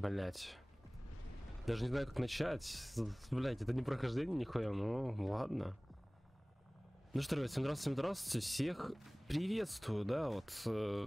Блять. Даже не знаю, как начать. Блять, это не прохождение нихуя, ну ладно. Ну что, ребят, всем здравствуйте, здравствуйте, всех приветствую, да, вот. Э,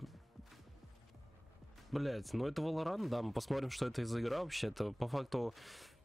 Блять, ну это Valorant, да, мы посмотрим, что это за игра вообще. Это по факту,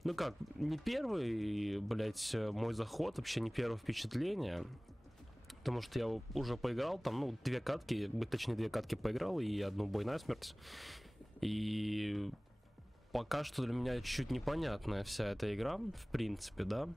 ну как, не первый, блять, мой заход, вообще не первое впечатление. Потому что я уже поиграл, там, ну, две катки, точнее, две катки поиграл и одну бой на смерть. И пока что для меня чуть-чуть непонятная вся эта игра, в принципе, да.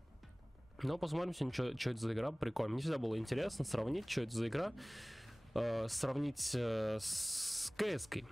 Но посмотрим что, что это за игра. Прикольно. Мне всегда было интересно сравнить, что это за игра. Э, сравнить э, с кс -кой.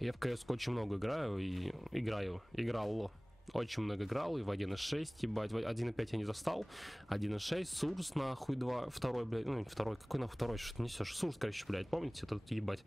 Я в CS очень много играю и играю. Играл очень много играл, и в 1.6, ебать, 1.5 я не застал, 1.6, Сурс, нахуй, 2, второй, блядь, ну, второй, какой нахуй второй, что ты несешь, Сурс, короче, блядь, помните, этот, ебать,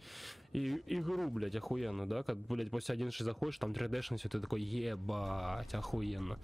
и игру, блядь, охуенно, да, как, блядь, после 1.6 заходишь, там 3D все, ты такой, ебать, охуенно,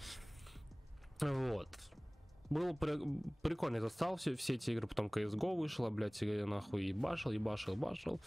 вот, было при прикольно, я застал все, все эти игры, потом CSGO вышла, блядь, я нахуй ебашил, ебашил, ебашил,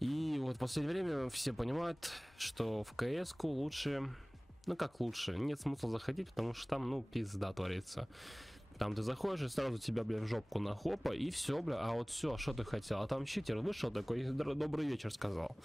и вот в последнее время все понимают, что в КС-ку лучше ну как лучше? Нет смысла заходить, потому что там, ну, пизда творится. Там ты заходишь и сразу тебя, бля, в жопку на хопа, и все, бля, а вот все, что ты хотел? А там читер вышел такой, добрый вечер сказал.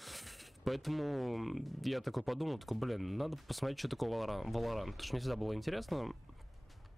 Поэтому я такой подумал, такой, блин, надо посмотреть, что такое Valorant, Valorant потому что мне всегда было интересно,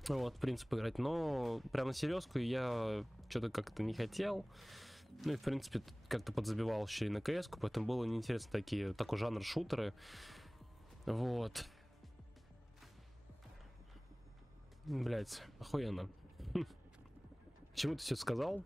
вот, в принципе, играть, но прямо на серьезку я что-то как-то не хотел, ну и, в принципе, как-то подзабивал еще и на кс поэтому было неинтересно такие, такой жанр шутеры, вот, Блять, охуенно. Чему ты все сказал?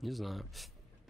Не знаю.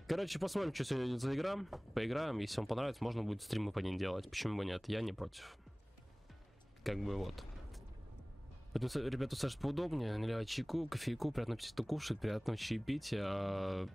Короче, посмотрим, что сегодня за игра. Поиграем. Если вам понравится, можно будет стримы по ней делать. Почему бы нет? Я не против. Как бы вот. Поэтому, ребята, Саш, поудобнее. Наливать чайку, кофейку, приятно аппетитно кушать, приятного чаепития. А...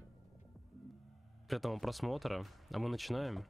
Приятного просмотра. А мы начинаем.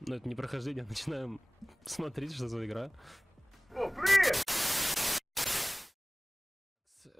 Ну, это не прохождение, а начинаем смотреть, что за игра. О, привет!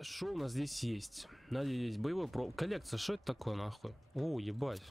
Что у нас здесь есть? Надеюсь, боевой про... Коллекция, что это такое, нахуй? О, ебать.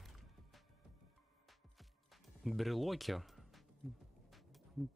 Брелоки?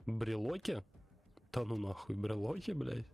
Брелоки? Да ну нахуй, брелоки, блядь.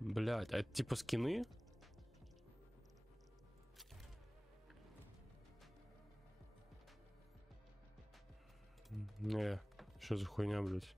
Блять, а это типа скины? Не, что за хуйня, блядь?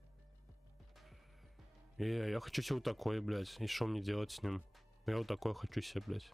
И я хочу себе вот такой, блядь. И что мне делать с ним? Я вот такой хочу себе, блядь.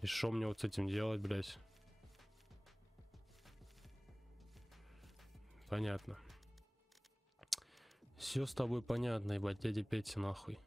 И что мне вот с этим делать, блядь? Понятно. Все с тобой понятно, ебать, дядя Петя, нахуй.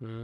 Ага.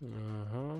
Ага.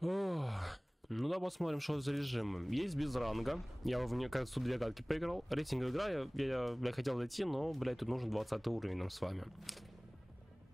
Ох. Ну да, посмотрим, что за режим. Есть без ранга. Я мне кажется, две катки поиграл. Рейтинг игра, я, я, бля, хотел зайти, но, блядь, тут нужен 20 уровень нам с вами.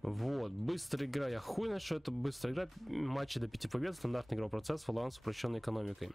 Вот, быстрая игра, я хуй на что это быстрая игра. Матчи до 5 побед, стандартный игровой процесс, баланс упрощенной экономикой.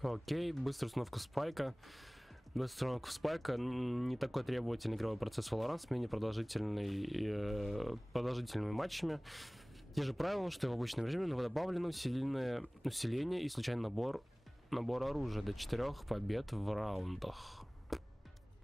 Окей, быстрая установка спайка. Быстрая установка спайка, не такой требовательный игровой процесс Valorant с менее продолжительный, э, продолжительными матчами. Те же правила, что и в обычном режиме, но добавлено усиленное усиление и случайный набор, набор оружия до 4 побед в раундах.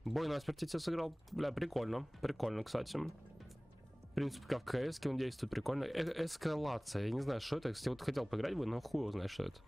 Бой на смерти тебе сыграл. Бля, прикольно. Прикольно, кстати. В принципе, как в КС он действует прикольно. Э эскалация. Я не знаю, что это. Если вот хотел поиграть бы, но хуй узнать, что это.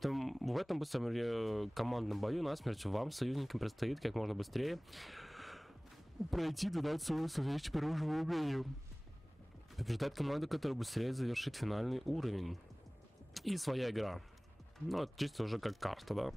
Там, в этом быстром э, командном бою на смерть вам, союзникам, предстоит как можно быстрее пройти 12 уровень с первого уровня. Побеждает команда, которая быстрее завершит финальный уровень. И своя игра. Ну, это чисто уже как карта, да.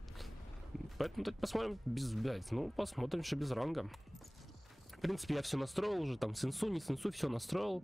Поэтому так посмотрим без, блядь, ну, посмотрим, что без ранга. В принципе, я все настроил уже, там, сенсу, не сенсу, все настроил.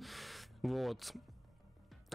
Вот.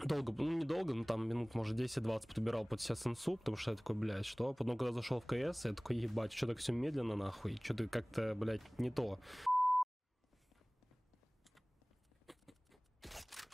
Долго, ну, недолго, ну, там, минут, может, 10-20 подбирал под себя сенсу, потому что я такой, блядь, что? Потом, когда зашел в КС, я такой, ебать, что так все медленно, нахуй, что-то как-то, блядь, не то.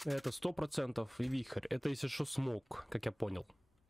Это сто процентов и вихрь. Это если что смог, как я понял.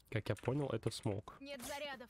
Как я понял, это смог. Нет зарядов.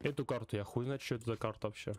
Эту карту я хуй знает, что это за карта вообще.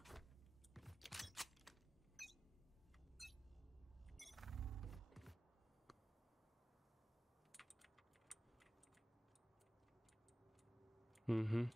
Угу.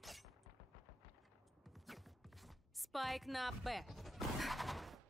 Спайк на Б.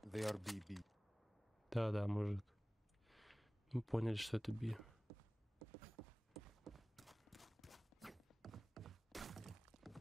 They are BB. Да-да, мужик. Мы поняли, что это би.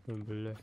Бля.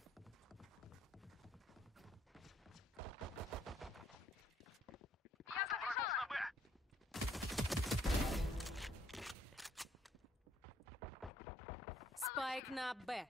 Спайк на Б.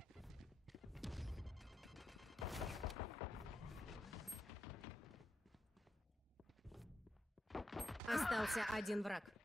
Остался один враг.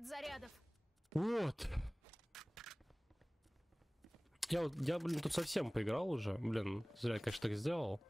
Нет зарядов. Вот. Я, вот- я, блин, тут совсем поиграл уже. Блин, зря, конечно, так сделал.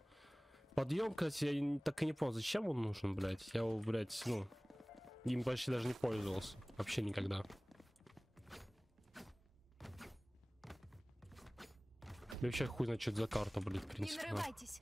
Подъем, кстати, я не- так и не понял, зачем он нужен, блядь. Я его, блядь, ну, им почти даже не пользовался. Вообще никогда. Я вообще хуй знает, что это за карта, блядь, в Не принципе. да. нарывайтесь.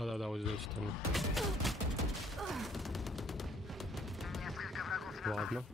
Да-да-да, вот здесь там. Ладно.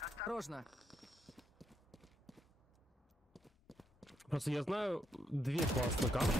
Осторожно. Просто я знаю две классные карты.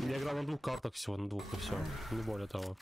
Я играл на двух картах всего, на двух и все. Не более того.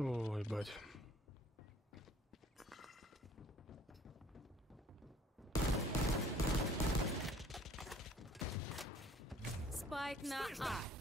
Ой, бать. Спайк на А.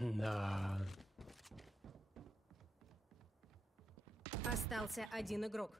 Да. Остался один игрок.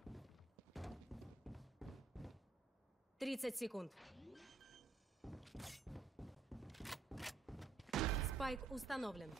30 секунд. Спайк установлен.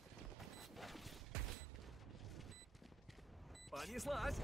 Понеслась.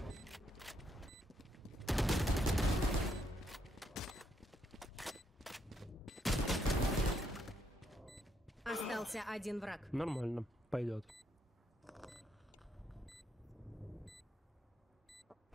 Остался один враг. Нормально. Пойдет.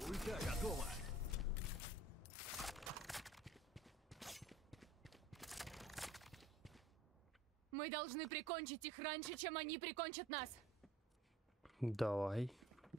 Ульта готова. Мы должны прикончить их раньше, чем они прикончат нас. Давай.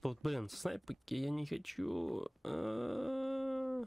Вот, блин, снайпики я не хочу. А.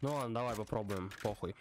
Ну ладно, давай попробуем. Похуй.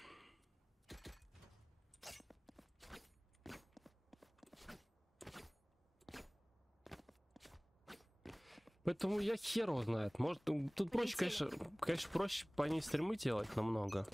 Поэтому я хер его знает. Может, тут проще, конечно, конечно, проще по ней стримы делать намного.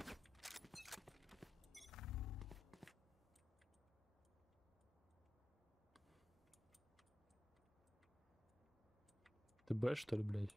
Ты Б, что ли, блядь?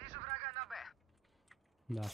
Вижу врага на Б. Да.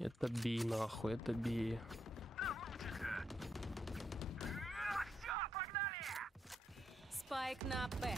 Это би, нахуй, это би. Спайк на Б.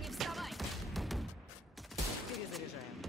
Не вставай! Перезаряжаем.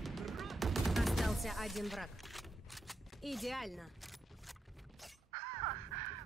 Остался один враг. Идеально.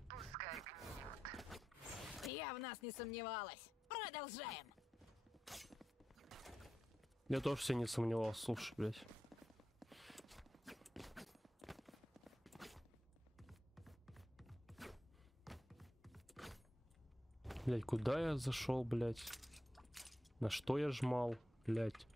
Пускай гниют. Я в нас не сомневалась. Продолжаем. Я тоже все не сомневался, слушай, блядь. Блять, куда я зашел, блять? На что я жмал, блять?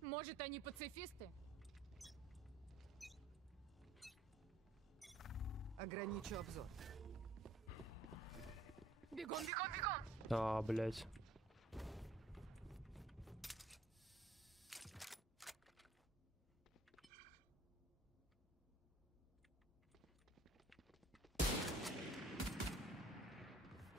Может, они пацифисты? Ограничу обзор. Бегом, бегом, бегом! Да, блять.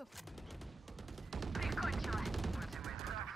Завесу. Прикончила.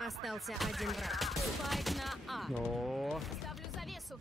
Остался один враг. Спайк на А. О, Ставлю завесу.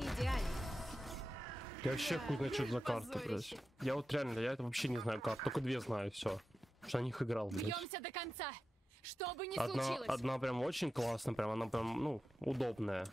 Идеально. я вообще хуй знает, что за карта, блядь. Я вот реально, я это вообще не знаю карт, только две знаю, все. Что на них играл, блядь. Бьемся до конца. Что бы ни Одна, случилось. одна прям очень классная, прям она прям, ну, удобная.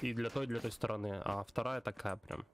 И для той, и для той стороны. А вторая такая прям,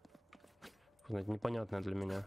знаете, непонятная для меня.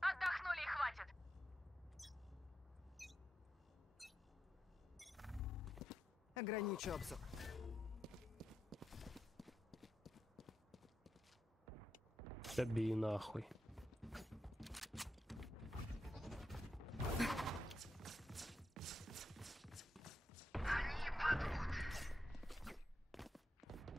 Отдохнули и хватит. Ограничу обзор. Доби нахуй.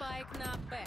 Spike на Б.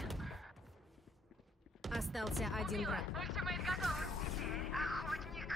Остался один враг. Ultimate готов. Теперь охотник.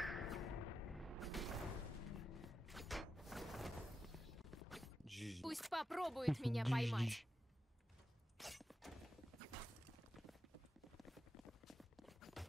Пусть попробует меня поймать.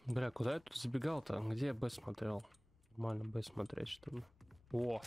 Бля, куда я тут забегал-то? Где я Б смотрел? Нормально Б смотреть, что ли? Во!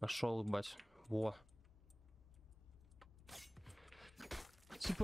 Нашел, ебать. Во.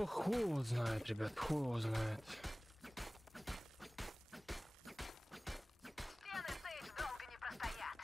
Хуй его знает, ребят, хуй его знает. Стены Сейдж долго не простоят.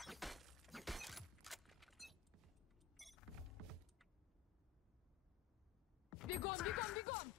Бегом, бегом, бегом!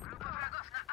Группа врагов на А.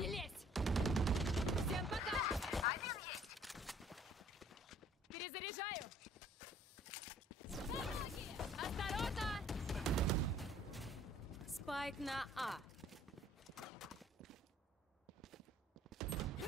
Не лезь! Всем пока! Один есть. Перезаряжаю! Помоги! Осторожно! Спайк на А.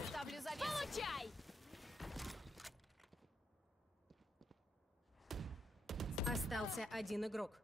Ставлю завесу. Получай! Остался один игрок.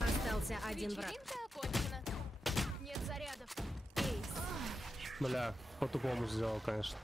Остался один враг. Окончена. Нет зарядов. Эйс. Бля, по-тупому сделал, конечно.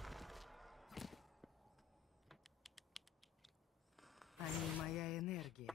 Они моя энергия.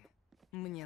Мне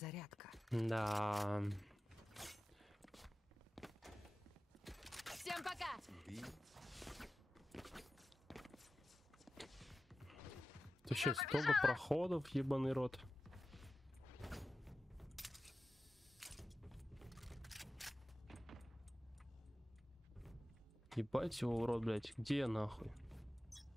подзарядка. Да. Всем пока! Ты вообще столько проходов, ебаный рот. Ебать его в рот, блядь. Где я нахуй?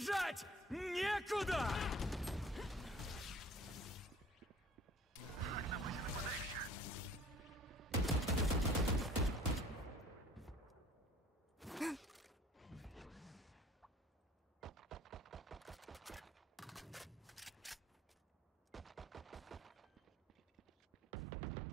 Бежать некуда!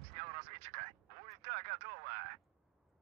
Снял разведчика. Ульта готова.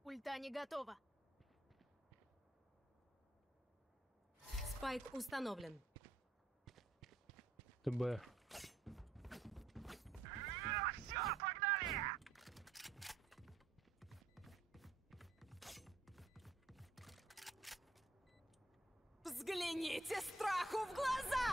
Ульта не готова. Спайк установлен. ТБ. Все, погнали. Взгляните страху в глаза!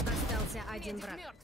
Остался один враг. мертв.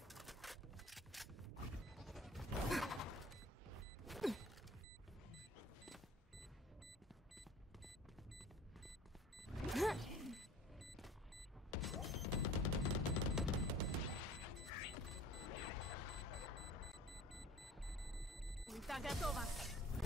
Готова.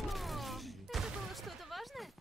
О, это было что-то важное?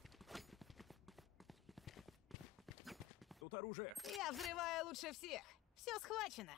Тут оружие. Я взрываю лучше всех. Все схвачено.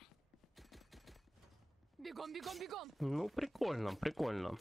Бегом, бегом, бегом. Ну, прикольно, прикольно.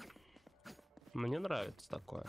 Мне нравится такое.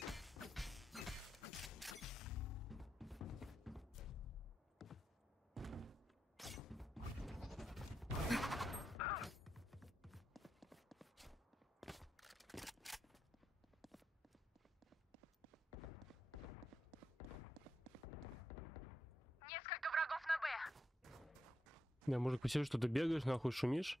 Я, мужик, посижу, что ты бегаешь, нахуй шумишь?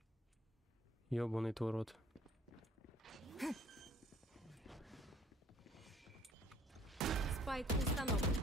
Ёбаный твой рот. Спайк установлен.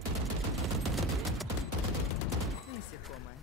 Насекомое.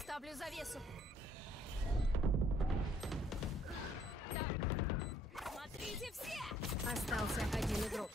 Ставлю завесу. Так. Смотрите все! Остался один игрок.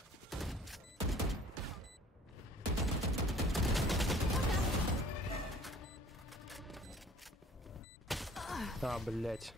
А, блять.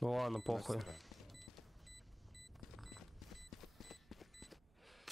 Ну ладно, похуй. Настра.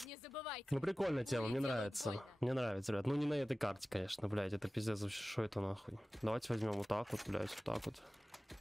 Не забывайте. Ну прикольная тема, мне нравится. больно. Мне нравится, ребят. Ну не на этой карте, конечно, блядь, это пиздец вообще, что это нахуй. Давайте возьмем вот так вот, блядь, вот так вот.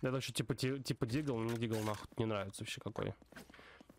Это вообще типа, ти- типа дигл, мне дигл нахуй не нравится вообще какой.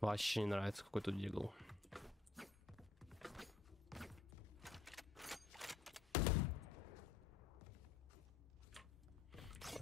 Вообще не нравится какой тут дигл.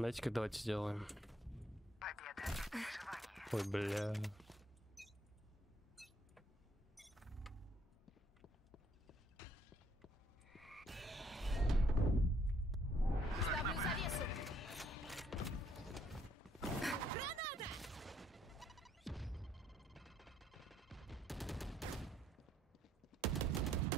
Знаете, как давайте сделаем? Ой, бля.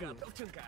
Готовченко.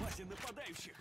Базе нападающих.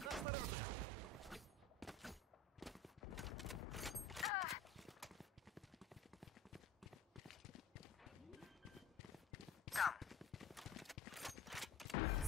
Осторожно.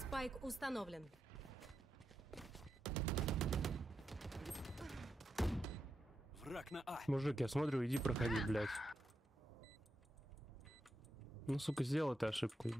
Спайк установлен. Враг на А. Мужик, я смотрю, иди проходи, блядь. Ну, сука, сделай ты ошибку.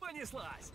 Понеслась.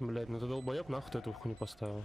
Блядь, ну ты долбоеб, нахуй ты эту хуйню поставил.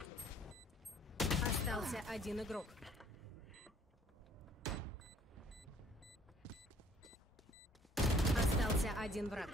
Остался один игрок. Остался один враг.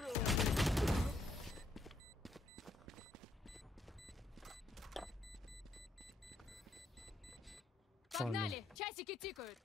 Погнали! Часики тикают.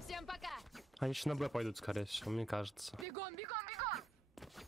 Всем пока! Они еще на Б пойдут, скорее всего, мне кажется. Бегом, бегом, бегом!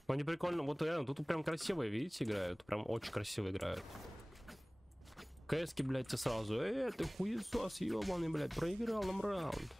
Но они прикольно, вот реально, тут прям красивые, видите, играют. Прям очень красиво играют. КСки, блядь, тебе сразу. Э, ты хуесос ебаный, блядь, проиграл нам раунд.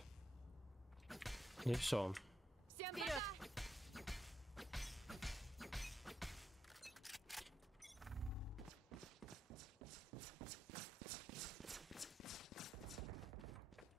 И все. Всем Вперед! пока!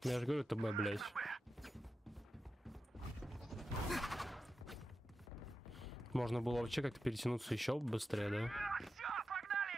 Я же говорю, это Б, блядь. Можно было вообще как-то перетянуться еще быстрее, да? Все, погнали!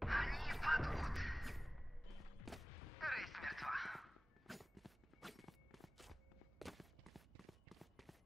Они падут. Рейс мертва.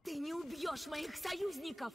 Ты не убьешь моих союзников!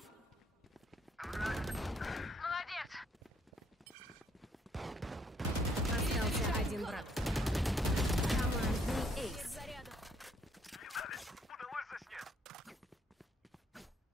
Молодец! Остался один враг. Эйс.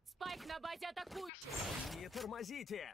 Спайк на базе атакующих! Не тормозите!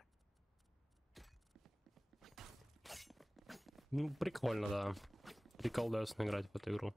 Ну, прикольно, да. Приколдесно играть в эту игру.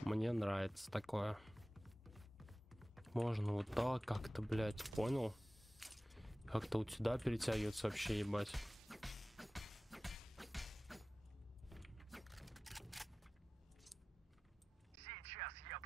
Мне нравится такое. Можно вот так как-то, блядь, понял? Как-то вот сюда перетягиваться вообще, ебать.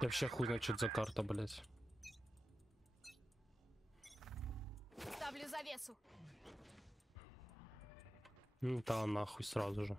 Я вообще хуй знает, что это за карта, блядь. Ставлю завесу. Ну, да, нахуй сразу же.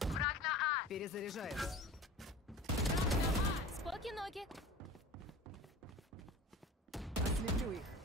враг на А. Перезаряжаю. Споки-ноги. Ослеплю их.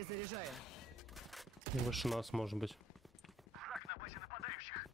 Перезаряжаю. Выше нас, может быть. Враг на базе нападающих.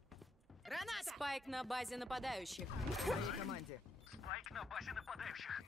Спайк на базе нападающих. В своей команде. Спайк на базе нападающих.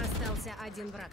Остался один враг.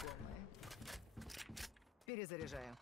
Перезаряжаю.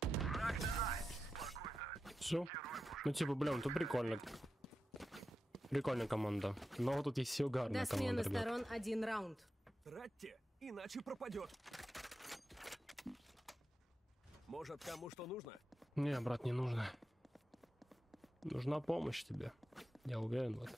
Враг на А. Спокойно. Все. Ну, типа, блин, тут прикольно. Прикольная команда. Но тут есть и угарная До команда, смены ребят. сторон один раунд. Тратьте, иначе пропадет. Может, кому что нужно? Не, брат, не нужно. Нужна помощь тебе. Я уверен в этом.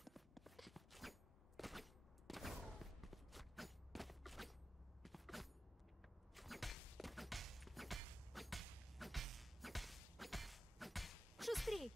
Шустрей.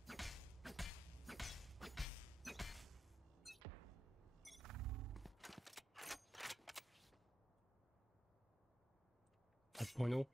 Я понял.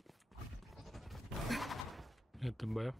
Это Б.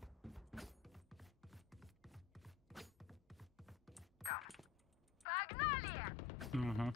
Погнали! Угу.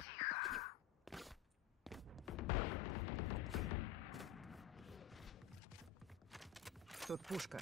Тут пушка.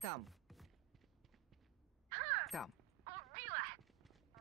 Там. Там. Убила!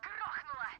Грохнула!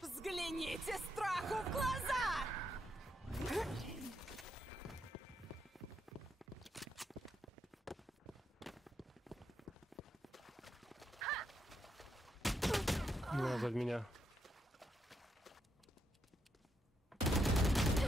Взгляните страху в глаза! Не надо в меня.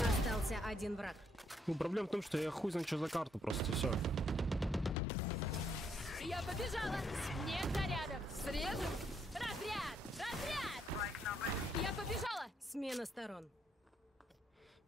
Остался один враг. Ну, проблема в том, что я хуй знаю, что за карта просто, все. Я побежала! Снег зарядом! Срежем! Разряд! Разряд! Я побежала! Смена сторон.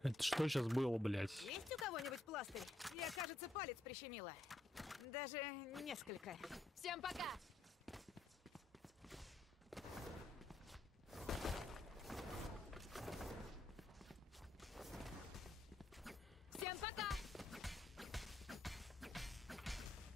Это что сейчас было, блядь? Есть у кого-нибудь пластырь? Я, кажется, палец прищемила. Даже несколько. Всем пока!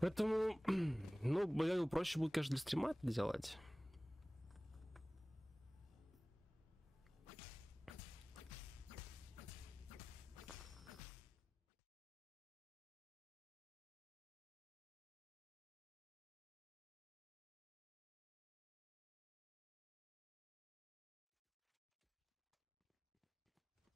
Поэтому, ну, бля, проще будет, конечно, для стрима это делать.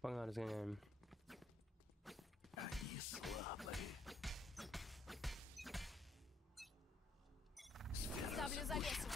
Погнали, сгоняем. Они слабые. Ставлю завесу.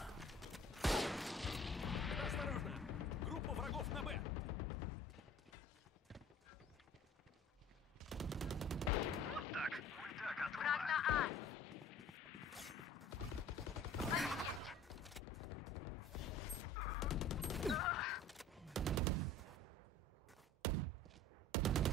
Осторожно! Группа врагов на Б. Так, ульта готова. Враг на А. Есть.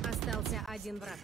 Остался один враг.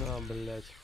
Да, блядь.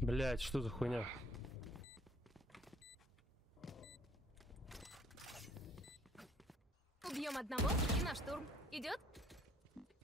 Блядь, что за хуйня? Убьем одного и на штурм. Идет?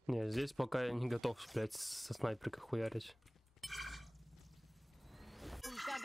Не, здесь пока я не готов, блядь, со снайперкой хуярить.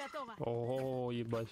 Готова. Ого, ебать.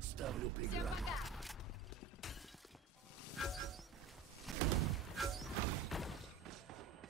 Ставлю преграду.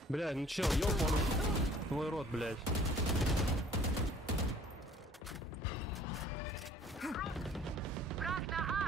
Бля, ну чел, ёбаный твой рот, блядь.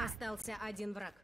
Остался один враг.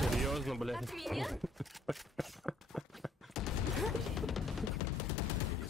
Серьезно, блядь. От меня?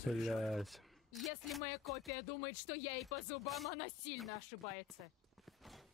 Блядь. Если моя копия думает, что я ей по зубам, она сильно ошибается.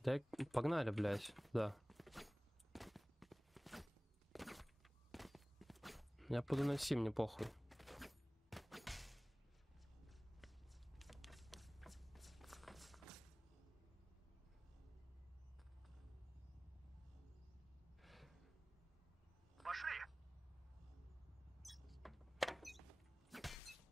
Да, погнали, блядь, да. Я буду сим, мне похуй. Пошли.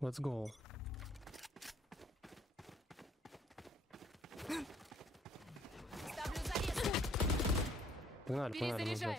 Let's go. Ставлю. Погнали, погнали. назад.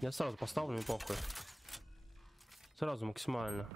Я сразу поставлю, мне похуй. Сразу максимально.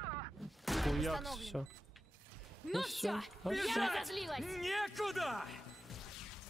Хуяк, все. Ну всё. все, А я разозлилась. Некуда!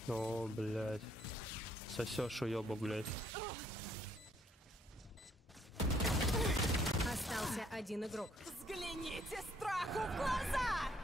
О, блядь. Сосешь уебок, блядь. Остался один игрок. Взгляните страху в глаза!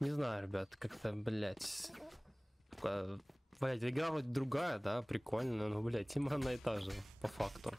Не знаю, ребят, как-то, блядь. Блядь, игра вроде другая, да, прикольная, но, блядь, тема одна и та же, по факту.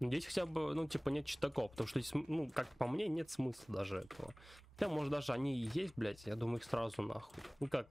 Здесь хотя бы, ну, типа, нет читаков, потому что, здесь, ну, как по мне, нет смысла даже этого. Хотя, может, даже они и есть, блядь, я думаю, их сразу нахуй. Ну, как,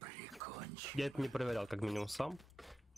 Прикончи. я это не проверял, как минимум, сам.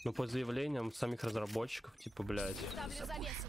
Но по заявлениям самих разработчиков, типа, блядь, Ставлю завесу.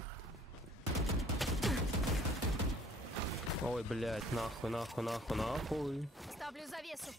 Ой, блядь, нахуй, нахуй, нахуй, нахуй. Ставлю завесу.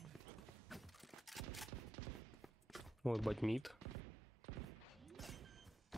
Ой, батмит.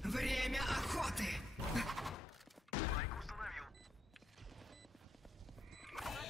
Время охоты!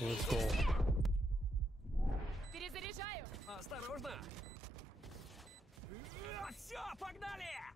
Let's go. Перезаряжаю. Осторожно! Все, погнали!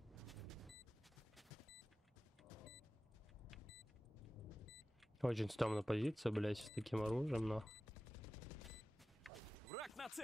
Очень стрёмная позиция, блядь, с таким оружием, нахуй. Враг на С!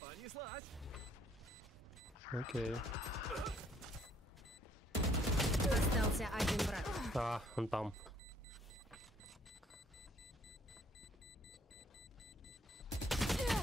Понеслась! Окей. Остался один враг. А, он там.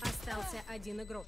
Остался один игрок.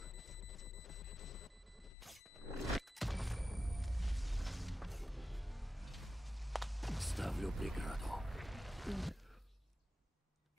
Ставлю преграду.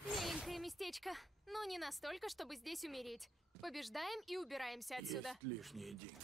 Миленькое местечко. Но не настолько, чтобы здесь умереть. Побеждаем и убираемся отсюда. Есть лишние деньги.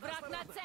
Враг на С.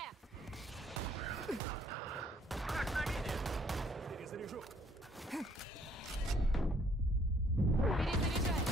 Враг на мине. Перезаряжу. Перезаряжаю.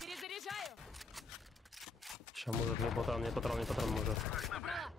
Перезаряжаю. Сейчас может мне патрон, мне патрон, мне патрон может. Убрала.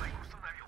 Лайк установил.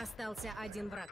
Остался один враг.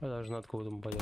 А даже на откуда мы пойдем.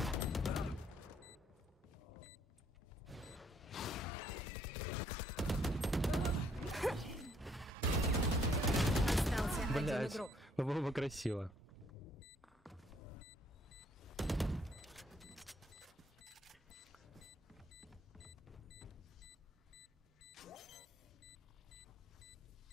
Блять, ну было бы красиво.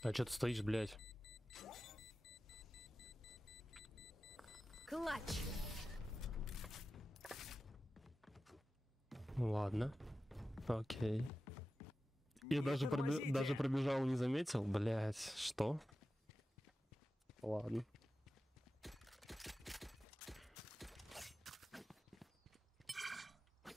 А что ты стоишь, блядь? Даже, пробежал, не заметил? Блять, что? Ладно.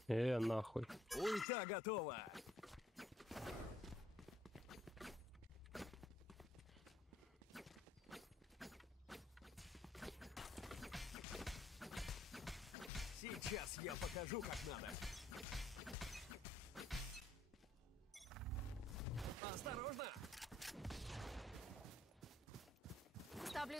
Э, нахуй. Ульта готова. Сейчас я покажу, как надо.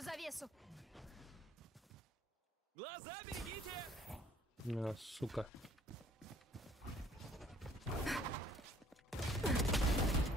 Завесу. Глаза берегите! А, сука.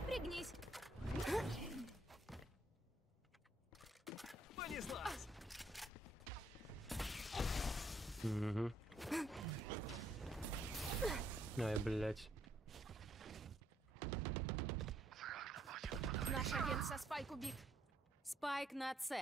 Пригнись. Понеслась! Угу. Ай, блять. Наш агент со спайк убит. Спайк на С.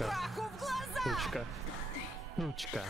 Сучка. Сучка. Сучка.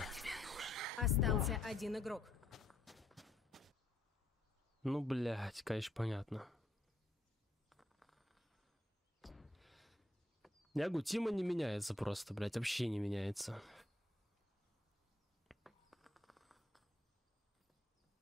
Остался один игрок. Ну, блять, конечно, понятно. Я говорю, Тима не меняется просто, блять, вообще не меняется.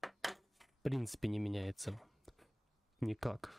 В принципе, не меняется. Никак.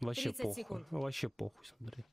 Вообще 30 похуй. секунд. Вообще похуй, смотри.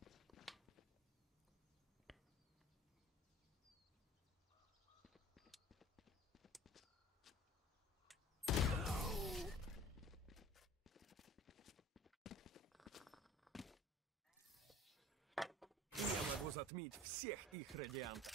Затмить всех их радиантов.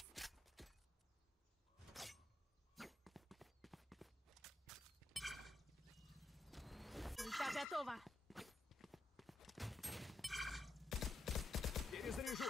Ульта готова. Перезаряжу.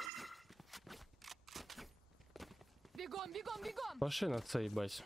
Бегом, бегом, бегом. Пошли на С, ебать.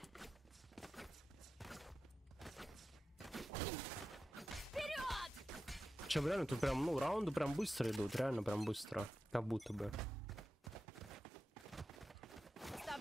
Чем реально тут прям, ну, раунды прям быстро идут, реально прям быстро. Как будто бы.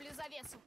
Ставлю завесу.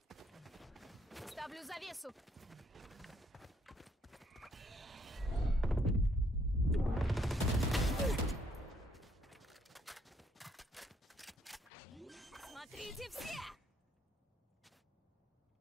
Ставлю завесу. Смотрите все!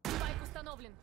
Спайк установлен.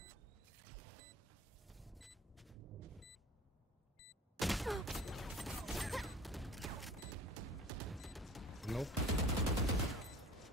Ну.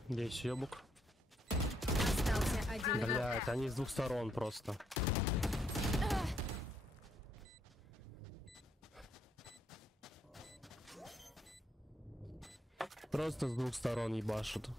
Здесь игрок. Блять, они с двух сторон просто. Просто с двух сторон ебашут.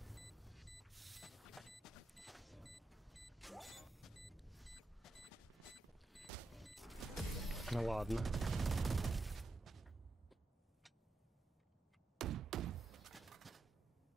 Ну ладно.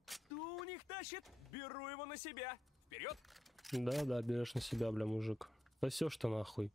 Кто у них тащит? Беру его на себя. Вперед! Да, да, берешь на себя, бля, мужик. Да все, что нахуй.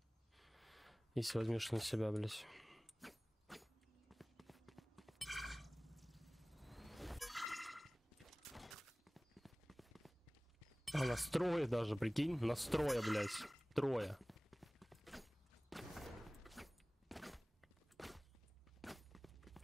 Если возьмешь на себя, блядь. А, настроя даже, прикинь, настроя, блядь. Трое.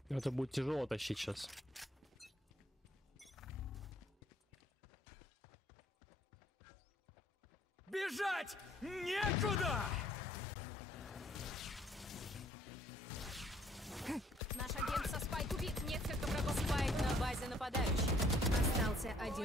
Это будет тяжело тащить сейчас.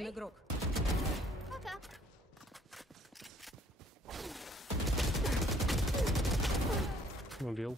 Игрок. Пока. Убил.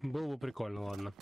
Было бы прикольно, ладно.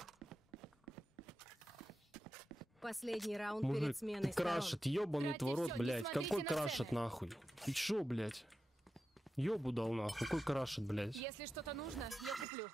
Последний раунд Мужик, перед сменой крашет, ебаный твой рот, блядь. Какой цены. нахуй? Ты чё, блядь? Ёбу дал нахуй, какой крашет, блядь? Если что-то нужно, я куплю.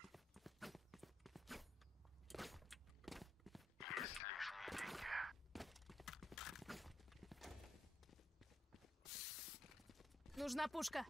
Нужна пушка.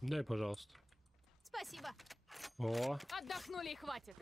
Дай, пожалуйста. Спасибо. О, Отдохнули и хватит.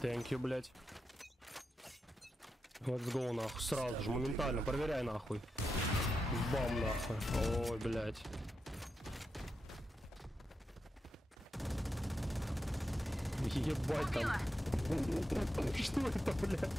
thank you, блядь. Let's go, нахуй, сразу же, моментально, проверяй, нахуй. Бам, нахуй. Ой, блядь. Ебать там. Что это, блядь?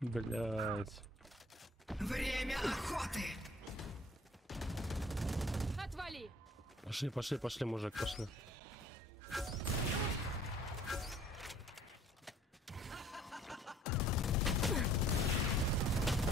Блядь. Время охоты! Отвали. Пошли, пошли, пошли, мужик, пошли.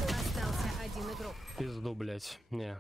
Остался один игрок. Пизду, блядь. Не.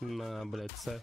На, блядь, С.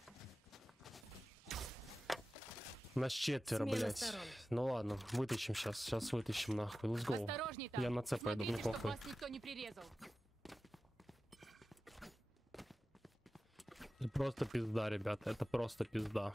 Нас четверо, Смена блядь. сторон. Ну ладно, вытащим сейчас. Сейчас вытащим нахуй. Let's go. Я на С пойду, мне похуй. вас никто не прирезал. Это просто пизда, ребята. Это просто пизда.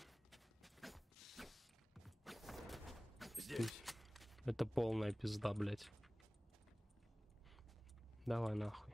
Это полная пизда, блядь. Давай нахуй.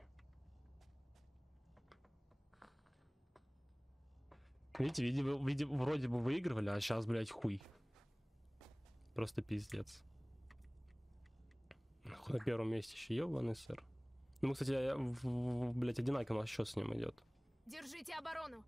Видите, видимо, видимо, вроде бы выигрывали, а сейчас, блядь, хуй. Просто пиздец. Нахуй На первом месте еще ебаный сыр. Ну, кстати, я- в- в- блядь, одинаково у нас счет с ним идет. Держите оборону.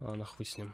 А, нахуй с ним.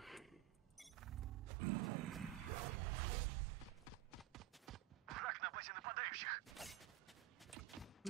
Враг на базе нападающих.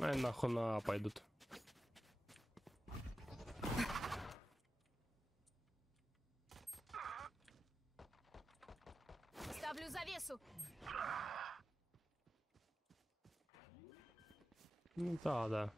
Ай, нахуй на А пойдут. Ставлю завесу. Ну, Да, да.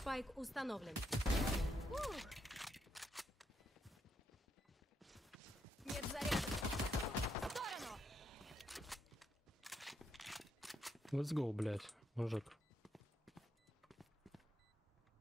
Спайк установлен. Нет заряда. В сторону. Let's go, блядь, мужик.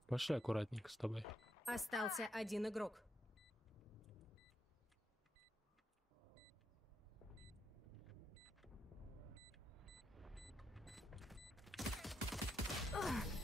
Пошли аккуратненько с тобой. Остался один игрок.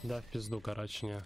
Да, в пизду, короче, не.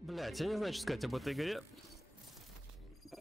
Блять, я не знаю, что сказать об этой игре.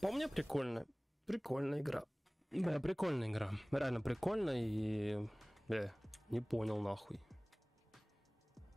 По мне прикольная. Прикольная игра. Бля, прикольная игра. Реально прикольная и... Бля, не понял нахуй.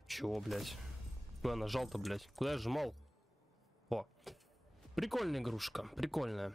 Чего, блядь? Куда нажал-то, блядь? Куда я жмал? О. Прикольная игрушка. Прикольная.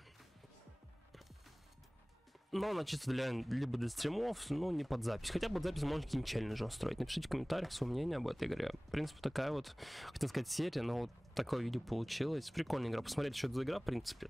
Но она чисто для либо для стримов, ну не под запись. Хотя под запись можно какие-нибудь челленджи устроить. Напишите в комментариях свое мнение об этой игре. В принципе, такая вот, хотел сказать, серия, но вот такое видео получилось. Прикольная игра. Посмотреть, что это за игра, в принципе.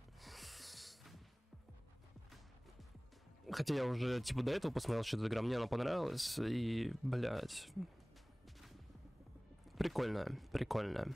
Хотя я уже, типа, до этого посмотрел, что это за игра. Мне она понравилась. И, блядь. Прикольная, прикольная.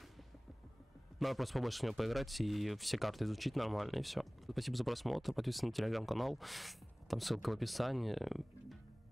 Надо просто побольше в нее поиграть и все карты изучить нормально, и все. Спасибо за просмотр, подписывайтесь на телеграм-канал, там ссылка в описании.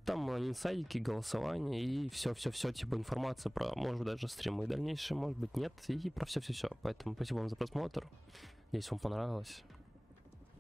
Там инсайдики, голосование и все-все-все, типа информация про, может быть, даже стримы дальнейшие, может быть, нет, и про все-все-все. Поэтому спасибо вам за просмотр. Надеюсь, вам понравилось.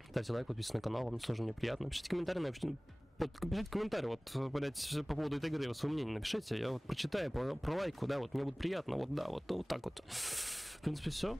Ставьте лайк, подписывайтесь на канал, вам тоже мне приятно. Пишите комментарии, напишите, вот, пишите комментарий, вот, блядь, по поводу этой игры, вот, свое мнение напишите, я вот прочитаю, про, про лайку, да, вот, мне будет приятно, вот, да, вот, вот так вот. В принципе, все.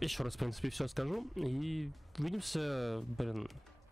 Еще раз, в принципе, все скажу. И увидимся, блин,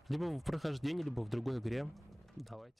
либо в прохождении, либо в другой игре. Давайте.